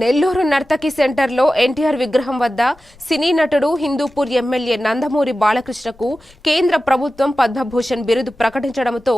నెల్లూరు నర్తకి సెంటర్లో ఎన్టీఆర్ విగ్రహం వద్ద సినీ నటుడు హిందూపూర్ ఎమ్మెల్యే నందమూరి బాలకృష్ణకు కేంద్ర ప్రభుత్వం పద్మభూషణ్ బిరుదు ప్రకటించడంతో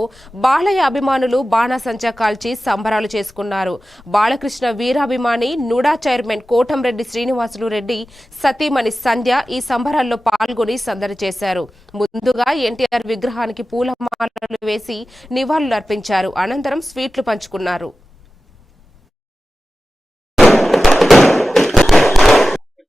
బాలయ్య అభిమానులు బాణాసంచా కాల్చి సంబరాలు చేసుకున్నారు. బాలకృష్ణ వీరాభిమాని నుడా చైర్మన్ కోటంరెడ్డి శ్రీనివాసులు రెడ్డి సతీమణి సంధ్య ఈ సంబరాల్లో పాల్గొని సందడి చేశారు. ముందుగా ఎన్టీఆర్ విగ్రహానికి పూలమాలలు వేసి నివాళులర్పించారు. అనంతరం స్వీట్లు పంచుకున్నారు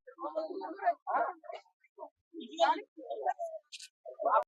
జై బాలయ్య జై బాలయ్య జై బాలయ్య జై జై జిల్లాలో పద్మభూషణ్ నందమూరి బాలయ్య బాబు నాయకత్వం జిందాబాద్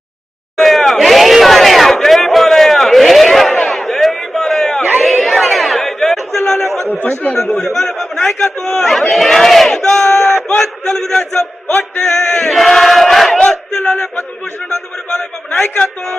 తెలుగుదేశం పార్టీ జిందాబాద్ పద్మభూషణ్ నందమూరి బాలయ్య బాబు నాయకత్వం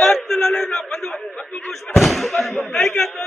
జిందాబాద్ నా పద్మ పద్మభూషణ్ నాయకత్వం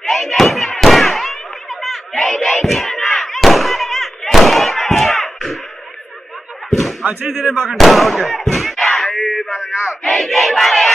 జై జై జై జై జై జై బాలయ్య జై బాలయ్య జై జై బాలయ్య జై బాలయ్య జై జై బాలయ్య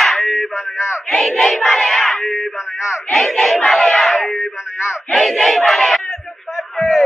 జిందాబాద్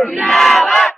జిందాబాద్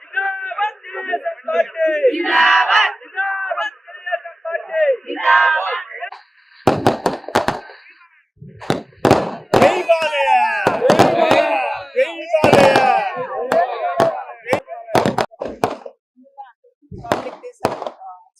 జిందాబాద్ జిందాబాద్ జిందాబాద్ జిందాబాద్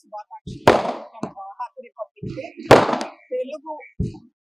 శుభాకాంక్షలు తెలుగు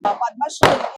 పద్మశ్రీ